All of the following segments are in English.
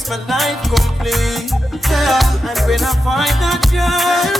makes my life complete. Yeah, and when I find that girl,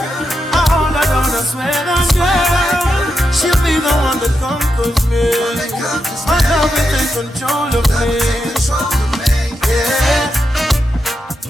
I hold her down, I swear that girl, she'll be the one that conquers me. My love will take control of me. Yeah,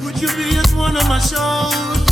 would you be at one of my shows?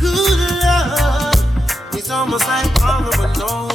Good love, it's almost like of alone.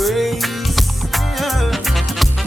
Yeah.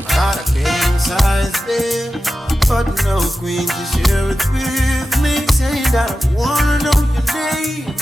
Got a king size bed, but no queen to share it with me. Saying that I wanna know your name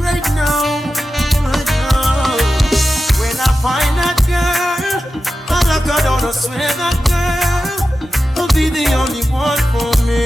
right now, right now. When I find that girl, I down, I swear that girl will be the only one for me.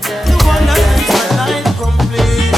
The one that makes my life complete.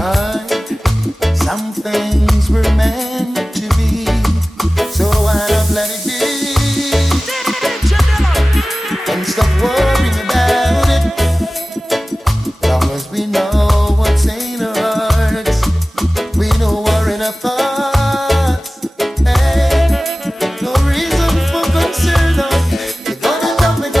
I, some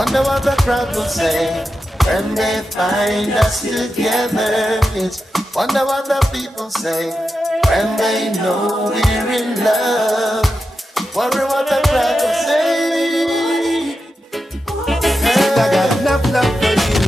wonder what the crowd will say when they find us together. It's wonder what the people say when they know we're in love. Worry what the crowd will say. I got enough love for you.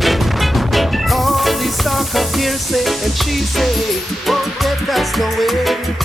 All this talk of hearsay and she say won't get us nowhere.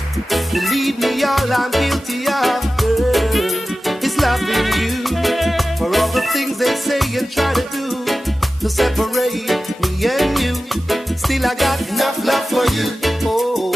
Believe me, all I'm guilty of, girl, is loving you. The things they say and try to do to separate me and you. Still, I got enough love for you. Oh,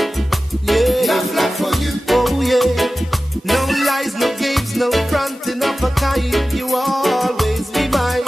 yeah. Enough love for you. Oh, yeah. No lies, no games, no fronting of a kind. You always be mine.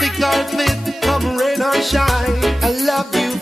Thick or thin, come rain or shine. I love you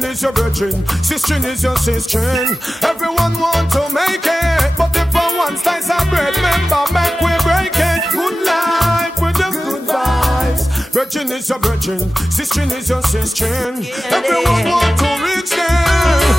Virgin is your virgin, sister is your sister. Everyone want to make it, but if for one slice of bread, remember make we break it. Good life with the good vibes. Virgin is your virgin, sister is your sister. Everyone want to reach them.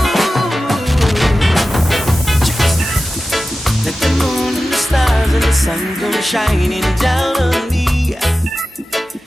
Let the moon and the stars and the sun come shining down on me.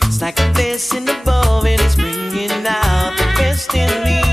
It's like a blessing above and it's bringing out the best in me.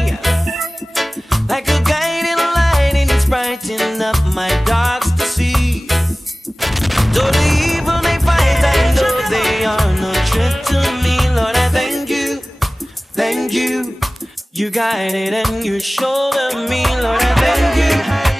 Guided and you shoulder me, Lord, I thank you,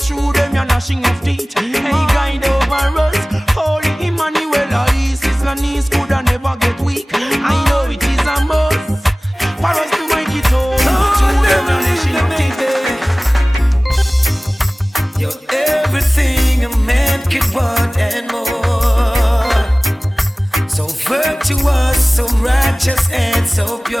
so pure.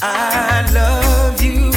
I love you.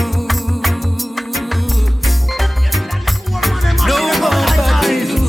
No one but you.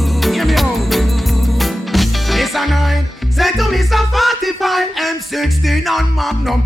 Nine. Say to me, so 45 M16 on Magnum.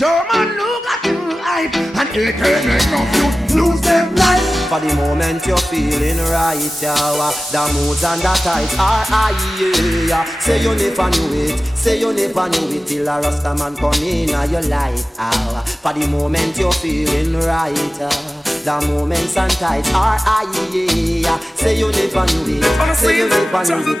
German look at you hype And it can make you lose them life For the moment you're feeling right yeah. The moods and the tides are high yeah. Say you never knew it Say you never knew it Till a rasta man come in your life yeah. For the moment you're feeling right yeah. The moments and tides are high yeah. Say you never knew it Say you never knew it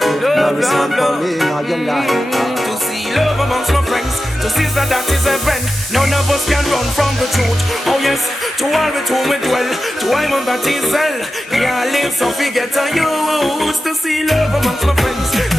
Till a rasta man come in your life love amongst my friends. To sister that is a friend. None of us can run from the truth. Oh yes, to all with whom we dwell. To I am that is hell. Yeah, live so we get a used to see love amongst my friends.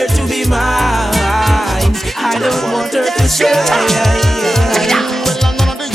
her to be mine. I don't want her to stray. Well, them up the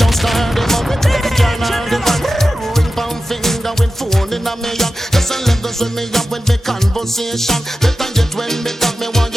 pound finger phone in a million. Just a let us up with me conversation. Better yet when me talk me want.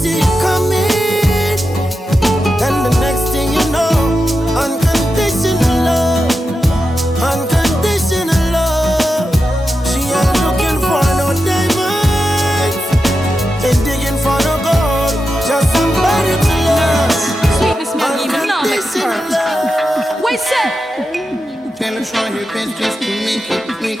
and try your best just to make it quick.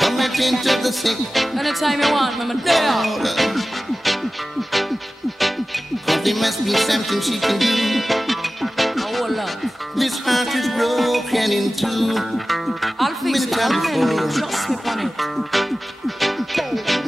Come at the end of the sick. Anytime you want, Mama. There. Cause there must be something she can do. Oh, love. This heart is broken in two. I'll fix Many it. I'll just slip on it.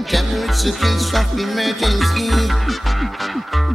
Tell her it's a case of emergency.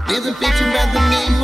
There's a picture by the name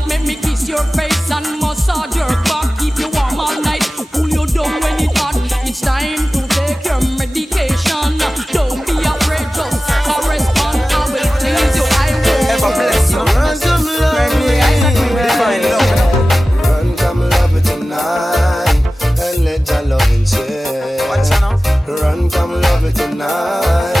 run from love tonight.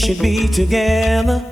should be together.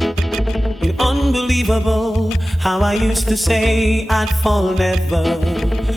It's unbelievable how I used to say I'd fall never.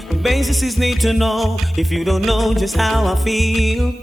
The basis is need to know if you don't know just how I feel.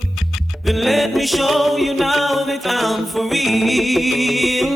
Then let me show you now that I'm for real.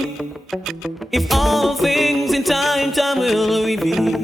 If all things in time, time will reveal.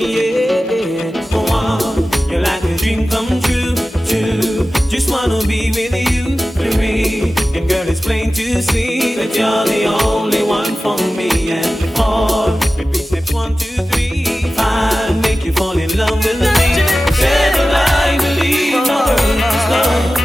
Yeah, yeah. Oh. to see that you're the only one for me and four, repeat steps one, two, three, five, make you fall in love with me. Never lie, believe my world love.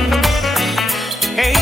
Hey,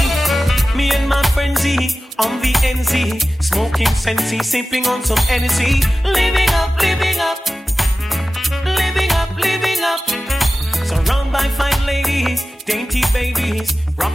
me and my frenzy on the NZ, smoking sensi, sipping on some energy, living.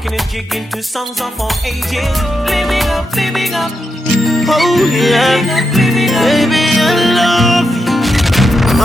rocking and jigging to songs of all ages. Living up, living up. Oh yeah, living up, living up. baby, I love you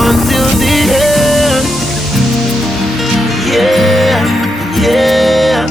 until the end. Yeah, yeah,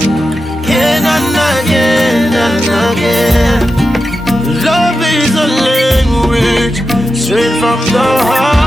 again and again and again. Love is a language straight from the heart.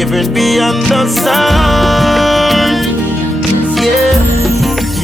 favorite beyond the sun. Yeah,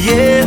yeah,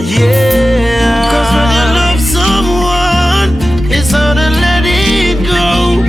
yeah. Cause when you love someone, it's hard to let it go.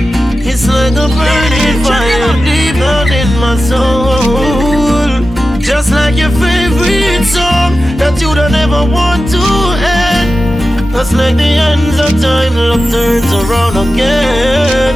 It's like a burning fire deep down in my soul. Just like your favorite song that you don't ever want to end. Just like the ends of time, love turns around again.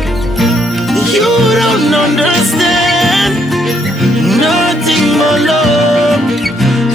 You don't understand.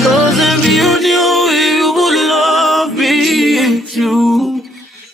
Cause if you knew you would love me too.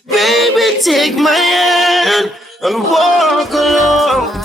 Baby, take my hand and walk along.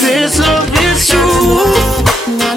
This love is true. Na.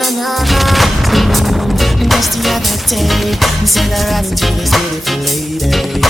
Just the other day, said I ran into this beautiful lady.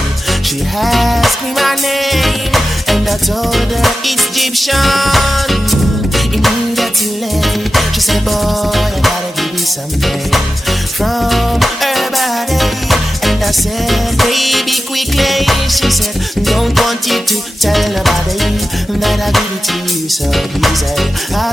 She asked me my name, and I told her it's Egyptian.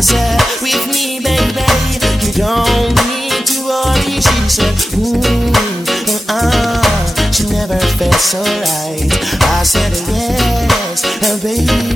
I said, With me, baby, you don't need to worry. She said, Ooh, uh, she never felt so right. I said, Yes, uh, baby,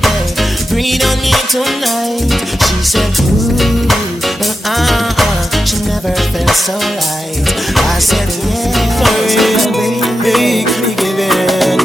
breathe on me tonight. She said, Ooh, uh, uh, she never felt so right. I said, Yes, uh, baby, Makes me give in.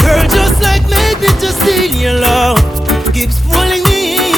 Girl, just like magnet, just steal your love. Keeps pulling me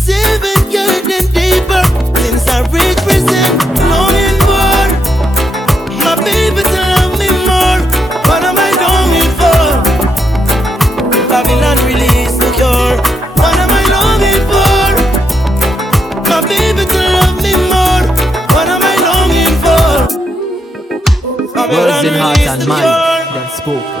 mind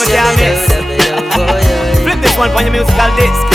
a combination with your mix. Flip this one on your musical disc.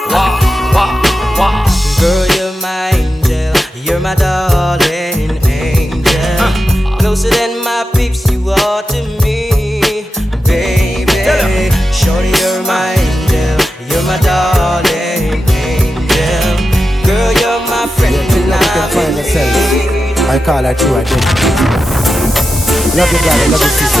Love your brother, love your sister,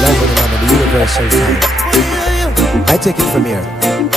love one another, the universal sign. I take it from here.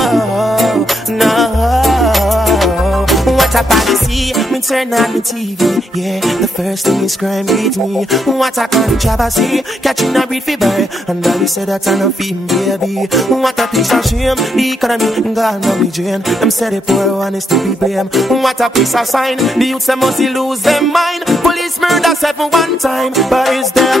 Turn on the TV, yeah. The first thing is crime beat me. What a controversy, catching a breed fever. And I said that I'm a film, baby. What a piece of shame, the economy gone on me drain. Them say the poor one is to be blamed. What a piece of sign, the youths they must lose their mind. Police murder seven one time, but is them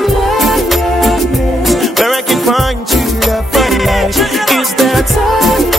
where I can find true love for life? Is there time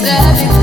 When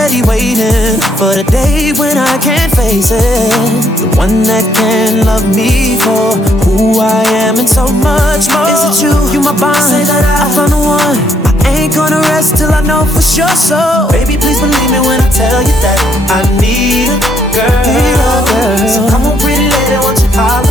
steady waiting for the day when I can't face it. The one that can love me for who I am and so much more. Is it you? You my bond. Say that I, I found the one. I ain't gonna rest till I know for sure. So, baby, please believe me when I tell you that I need a girl. Need a girl. So come on, pretty lady, won't you holler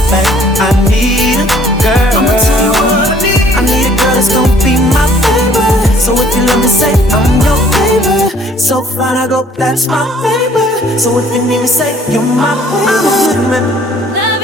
go that's my baby. So if you need me, say you're my baby. I've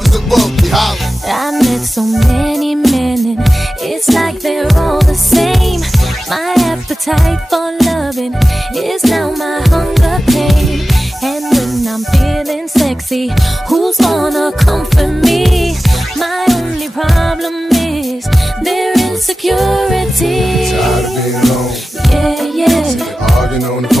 yeah. Arguing on the.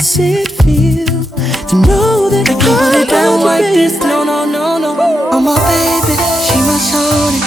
Does it feel to know that I keep love it down you, like baby? this, no, no, no, no. Oh my baby, she my shorty.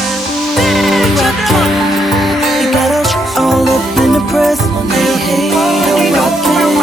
You got us all up in the press. Hey, hey, I'm rocking.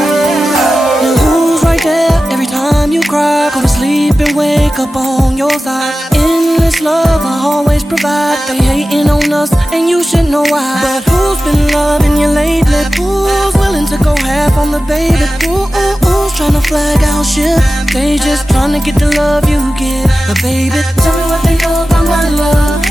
Now who's right there every time you cry? Go to sleep and wake up on your side. Endless love, I always provide. They hating on us, and you should know why. But who's been loving you lately? Who's willing to go half on the baby? Ooh, ooh, who's trying to flag out shit? They just trying to get the love you get. But baby, tell me what they know about my love.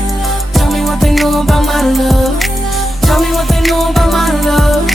Tell me what they know about my love. Tell me what they know about my love.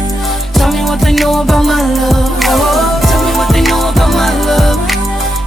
Tell me what they know about my love. Oh, tell me what they know about my love.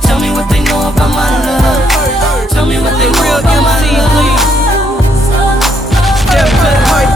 Tell me what they know about my love. Tell me what they know about my love.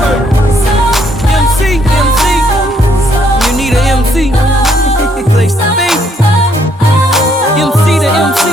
MC, MC. Place to be. MC to MC.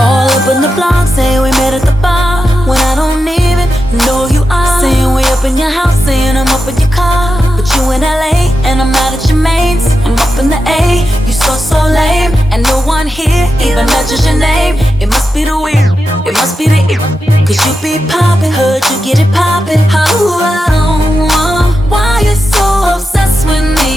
All up in the block, saying we met at the bar. When I don't even know you are. Saying we up in your house, saying I'm up in your car. But you in LA, and I'm out at your mains. I'm up in the A, you so, so lame. And no one here even mentions your name. It must be the weird, it must be the it. Cause you be poppin', heard you get it poppin'. Oh, oh, why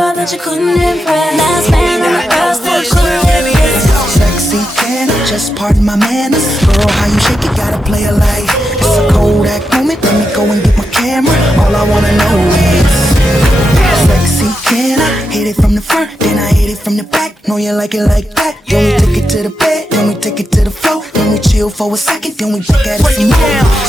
girl that you couldn't impress. Last man on the earth still couldn't resist. Sexy can just pardon my manners? Girl, how you shake it, gotta play a life. It's a Kodak moment, let me go and get my camera. All I wanna know is Sexy can I hit it from the front, then I hit it from the back. Know you like it like that. Then we take it to the bed, then we take it to the floor. Then we chill for a second, then we back at it some more.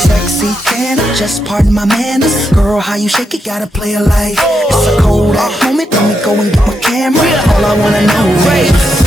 Sexy can I just pardon my manners? Girl, how you shake it, gotta play a life. It's a Kodak moment, let me go and get my camera. All I wanna know is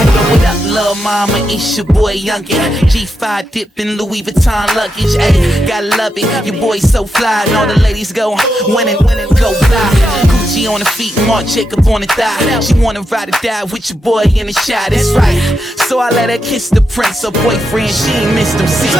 I know without love, Lil Mama, it's your boy Youngin. G5 dipped in Louis Vuitton luggage. Ayy, gotta love it. Your boy so fly, and all the ladies go winning, winning, go fly. On her feet, Marc Jacob on the thigh. She wanna ride or die with your boy in the shot. That's right. So I let her kiss the prince, her boyfriend. She ain't missed him since.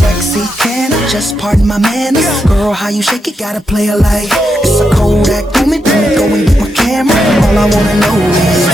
Sexy, can I just pardon my manners? Girl, how you shake it, gotta play it like it's a Kodak moment. Let me go and get my camera. All I wanna know is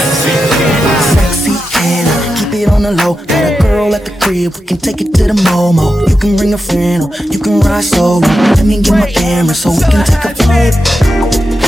sexy, can I keep it on the low? Got a girl at the crib, we can take it to the Momo. You can bring a friend or you can ride solo. Let me get my camera so we can take a flight.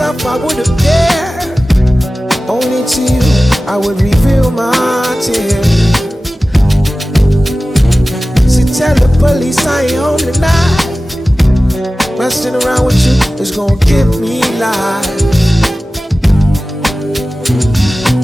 Matter I would appear, only to you I would reveal my tears. So tell the police I ain't home tonight. Messing around with you is gonna give me life.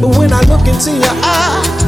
But when I look into your eyes,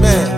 man,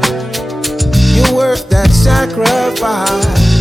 you're worth that sacrifice.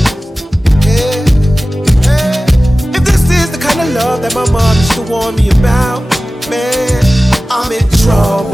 Love that my mom used to warn me about, man, I'm in trouble.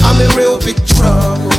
I'm in real big trouble.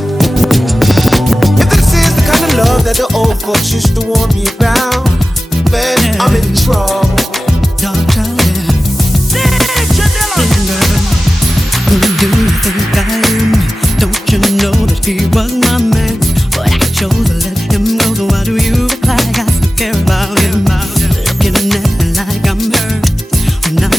If this is the kind of love that the old folks used to warn me about, man, I'm in trouble. Don't you know that he was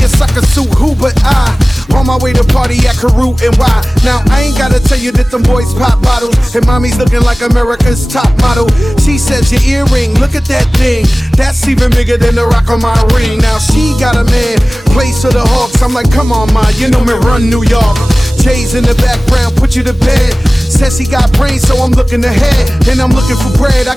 I-95. Pink suit, who but I? On my way to party at Carew and why? Now I ain't gotta tell you that them boys pop bottles and mommy's looking like America's top model. She says your earring, look at that thing. That's even bigger than the rock on my ring. Now she got a man, plays for the Hawks. I'm like, come on, ma, you know me run New York. Jay's in the background, put you to bed. Says he got brains, so I'm looking ahead. And I'm looking for bread, I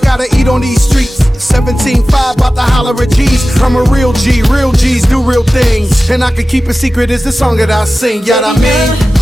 gotta eat on these streets. 17.5, about to holler at G's. I'm a real G, real G's do real things. And I can keep a secret, is the song that I sing, you I mean?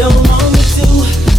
Don't want me to,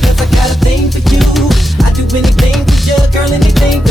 cause I got a thing for you. I do anything for you, girl, anything,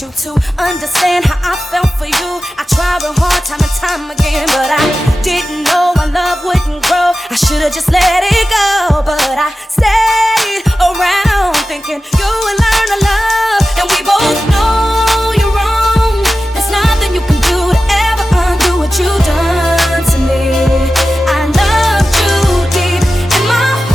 you to understand how I felt for you. I tried real hard time and time again, but I didn't know my love wouldn't grow. I should have just let it go, but I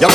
Yeah.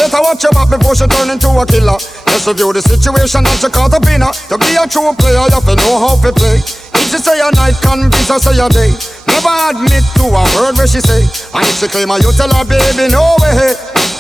review the situation that you caught up in. her. To be a true player, you have to know how to play. If she say a night, convince her say a day. Never admit to a word where she say. And if she claim her, you tell her, baby, no way.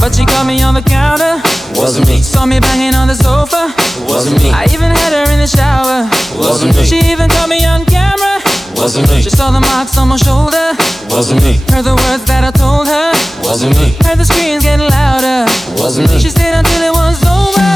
But she caught me on the counter. Wasn't me. Saw me banging on the sofa. Wasn't me. I even had her in the shower. Wasn't me. She even caught me on camera. Wasn't me. She saw the marks on my shoulder. Wasn't me. Heard the words that I told her. Wasn't me. Heard the screams getting louder. Wasn't me. She stayed until it was over.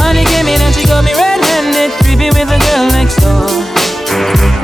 Honey came in and she got me red-handed, creepy with the girl next door.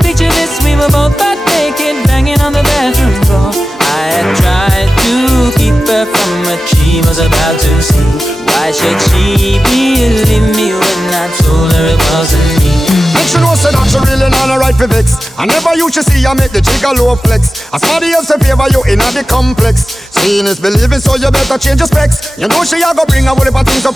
Picture this, we were both butt naked, banging on the bathroom floor. I had tried to keep her from what she was about to see. Why should she believe me when I told her it wasn't me? Make sure know say that she really not right for vex. I never used to see I make the jigger low flex. As somebody else favor you in the complex. Seeing is believing, so you better change your specs. You know she a go bring a whole heap things up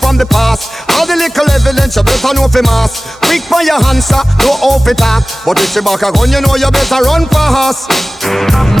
from the past. All the little evidence you better know for mass. Quick for your answer, no off it talk. But if she back a gun, you know you better run fast.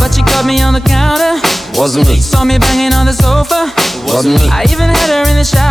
But she caught me on the counter. Wasn't me. Saw me banging on the sofa. Wasn't me. I even had her in the shower.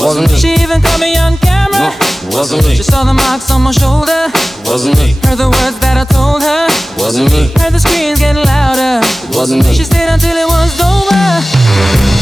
Wasn't me. She even caught me on camera. No, wasn't me. She saw the marks on my shoulder. Wasn't me. Heard the words that I told her. Wasn't me. Heard the screams getting louder. Wasn't me. She stayed until it was over.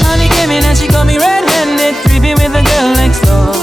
Honey came in and she got me red-handed, creepy with the girl next door.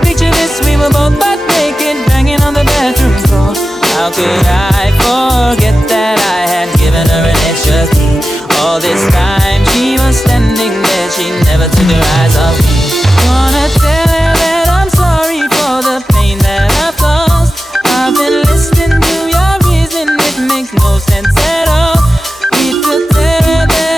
Picture this, we were both butt naked, banging on the bathroom floor. How could I forget that I had given her an extra key? All this time she was standing there, she never took her